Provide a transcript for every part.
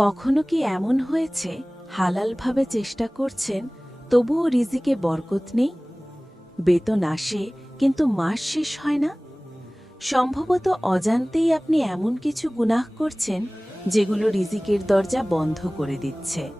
কখনো কি এমন হয়েছে? হালালভাবে চেষ্টা করছেন, তবুও রিজিকে বরকত নেই? বেতন আসে, কিন্তু মাস শেষ হয় না? সম্ভবত অজান্তেই আপনি এমন কিছু গুনাহ করছেন, যেগুলো রিজিকের দরজা বন্ধ করে দিচ্ছে।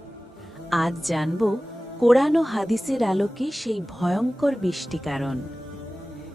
আজ জানব, কোরআন ও হাদিসের আলোকে সেই ভয়ঙ্কর বৃষ্টি কারণ।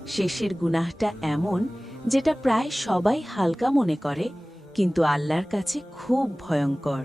শেষের গুনাহটা এমন, যেটা প্রায় সবাই হালকা মনে করে কিন্তু আল্লাহর কাছে খুব ভয়ঙ্কর।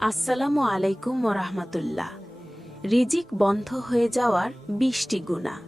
আসসালামু আলাইকুম ওরহমতুল্লাহ রিজিক বন্ধ হয়ে যাওয়ার বিশটি গুণা।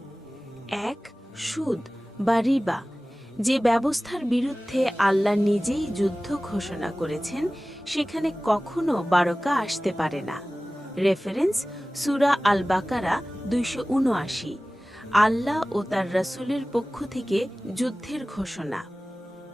এক, সুদ বা রিবা। যে ব্যবস্থার বিরুদ্ধে আল্লাহ নিজেই যুদ্ধ ঘোষণা করেছেন, সেখানে কখনো বারকা আসতে পারে না। রেফারেন্স, সুরা আল বাকারা দুইশো উনআশি। আল্লাহ ও তার রাসূলের পক্ষ থেকে যুদ্ধের ঘোষণা।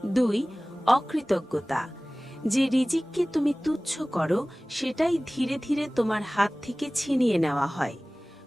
দুই অকৃতজ্ঞতা। যে রিজিককে তুমি তুচ্ছ করো, সেটাই ধীরে ধীরে তোমার হাত থেকে ছিনিয়ে নেওয়া হয়।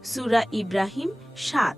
সুরা ইব্রাহিম সাত,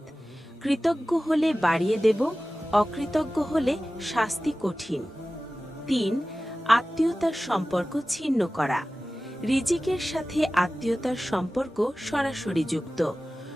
কৃতজ্ঞ হলে বাড়িয়ে দেব, অকৃতজ্ঞ হলে শাস্তি কঠিন। তিন, আত্মীয়তার সম্পর্ক ছিন্ন করা। রিজিকের সাথে আত্মীয়তার সম্পর্ক সরাসরি যুক্ত।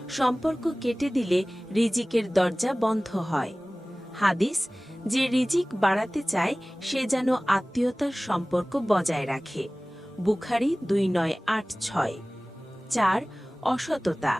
সম্পর্ক কেটে দিলে রিজিকের দরজা বন্ধ হয়। হাদিস, যে রিজিক বাড়াতে চায়, সে যেন আত্মীয়তার সম্পর্ক বজায় রাখে। বুখারি দুই নয় আট ছয়। চার, অসততা।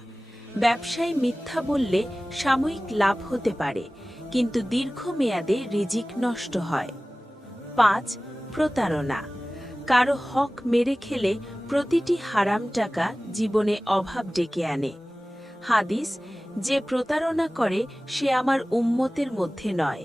ব্যবসায় মিথ্যা বললে সাময়িক লাভ হতে পারে, কিন্তু দীর্ঘমেয়াদে রিজিক নষ্ট হয়। পাঁচ, প্রতারণা। কারও হক মেরে খেলে প্রতিটি হারাম টাকা জীবনে অভাব ডেকে আনে। হাদিস যে প্রতারণা করে, সে আমার উম্মতের মধ্যে নয়।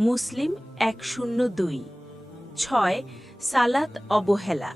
মুসলিম এক শূন্য দুই। ছয়, সালাত অবহেলা।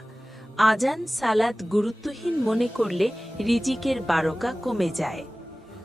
আজান সালাত গুরুত্বহীন মনে করলে রিজিকের বারকা কমে যায়।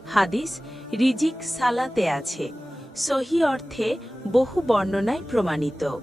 হাদিস, রিজিক সালাতে আছে। সহি অর্থে বহু বর্ণনায় প্রমাণিত।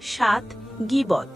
সাত, গিবত।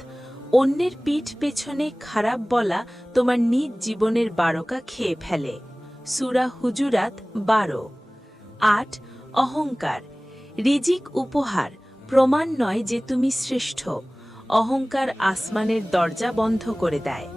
অন্যের পিঠ পেছনে খারাপ বলা তোমার নিজ জীবনের বারকা খেয়ে ফেলে। সুরা হুজুরাত বারো। আট, অহংকার। রিজিক উপহার, প্রমাণ নয় যে তুমি শ্রেষ্ঠ। অহংকার আসমানের দরজা বন্ধ করে দেয়।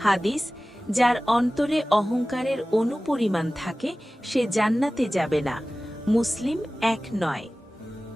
হাদিস, যার অন্তরে অহংকারের অনুপরিমাণ থাকে, সে জান্নাতে যাবে না। মুসলিম এক নয়।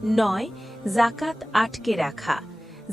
নয় জাকাত আটকে রাখা।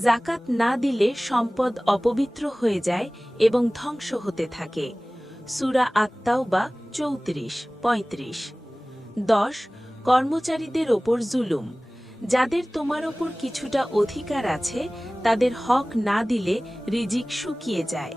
জাকাত না দিলে সম্পদ অপবিত্র হয়ে যায় এবং ধ্বংস হতে থাকে। সুরা আত্মাও বা চৌত্রিশ, পঁয়ত্রিশ। দশ, কর্মচারীদের ওপর জুলুম। যাদের তোমার ওপর কিছুটা অধিকার আছে, তাদের হক না দিলে রিজিক শুকিয়ে যায়।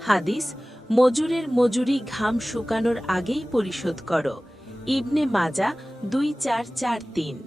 হাদিস, মজুরের মজুরি ঘাম শুকানোর আগেই পরিশোধ করো। ইবনে মাজা দুই চার চার তিন।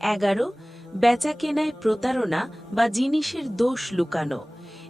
এগারো বেচা কেনায় প্রতারণা বা জিনিসের দোষ লুকানো।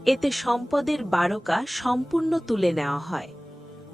এতে সম্পদের বারকা সম্পূর্ণ তুলে নেওয়া হয়।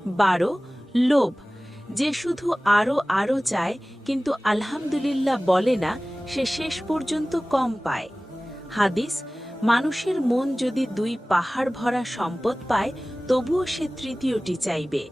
বারো, লোভ। যে শুধু আরও আরও চায়, কিন্তু আলহামদুলিল্লাহ বলে না, সে শেষ পর্যন্ত কম পায়। হাদিস, মানুষের মন যদি দুই পাহাড় ভরা সম্পদ পায়, তবুও সে তৃতীয়টি চাইবে।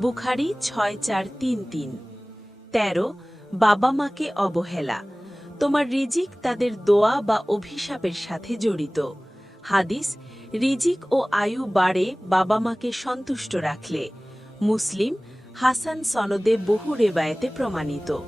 বুখারি ছয় চার তিন তিন। তেরো, বাবা মাকে অবহেলা। তোমার রিজিক তাদের দোয়া বা অভিশাপের সাথে জড়িত। হাদিস, রিজিক ও আয়ু বাড়ে বাবা মাকে সন্তুষ্ট রাখলে। মুসলিম হাসান সনদে বহু রেবায়েতে প্রমাণিত।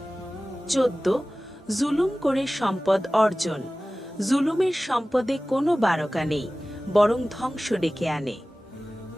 চোদ্দ, জুলুম করে সম্পদ অর্জন। জুলুমের সম্পদে কোনো বারকা নেই, বরং ধ্বংস ডেকে আনে।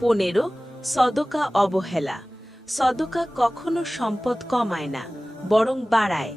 পনেরো, সদকা অবহেলা। সদকা কখনো সম্পদ কমায় না, বরং বাড়ায়।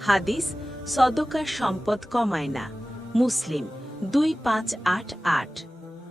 হাদিস, সদকার সম্পদ কমায় না। মুসলিম, দুই পাঁচ আট আট।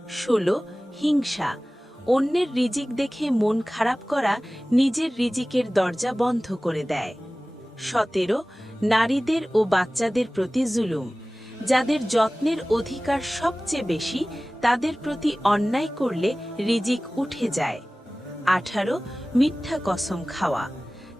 ষোলো, হিংসা। অন্যের রিজিক দেখে মন খারাপ করা নিজের রিজিকের দরজা বন্ধ করে দেয়। সতেরো, নারীদের ও বাচ্চাদের প্রতি জুলুম। যাদের যত্নের অধিকার সবচেয়ে বেশি, তাদের প্রতি অন্যায় করলে রিজিক উঠে যায়। আঠারো, মিথ্যা কসম খাওয়া।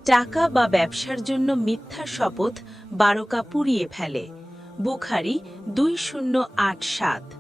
টাকা বা ব্যবসার জন্য মিথ্যা শপথ বারকা পুড়িয়ে ফেলে। বুখারি দুই শূন্য আট সাত।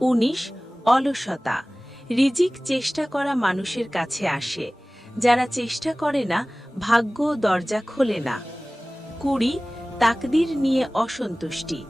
উনিশ, অলসতা। রিজিক চেষ্টা করা মানুষের কাছে আসে, যারা চেষ্টা করে না, ভাগ্য দরজা খোলে না। কুড়ি, তাকদির নিয়ে অসন্তুষ্টি,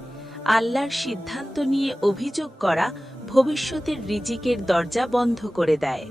আল্লাহর সিদ্ধান্ত নিয়ে অভিযোগ করা ভবিষ্যতের রিজিকের দরজা বন্ধ করে দেয়।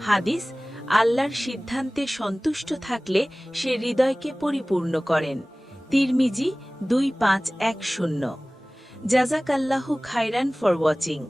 হাদিস, আল্লাহর সিদ্ধান্তে সন্তুষ্ট থাকলে সে হৃদয়কে পরিপূর্ণ করেন। তিরমিজি দুই পাঁচ এক শূন্য। জাজাকাল্লাহু খাইরান ফর ওয়াচিং।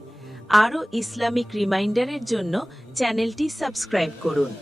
আরও ইসলামিক রিমাইন্ডারের জন্য চ্যানেলটি সাবস্ক্রাইব করুন।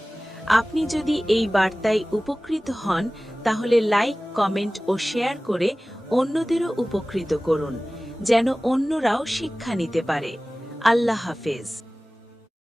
আপনি যদি এই বার্তায় উপকৃত হন, তাহলে লাইক, কমেন্ট ও শেয়ার করে অন্যদেরও উপকৃত করুন, যেন অন্যরাও শিক্ষা নিতে পারে। আল্লাহ হাফেজ।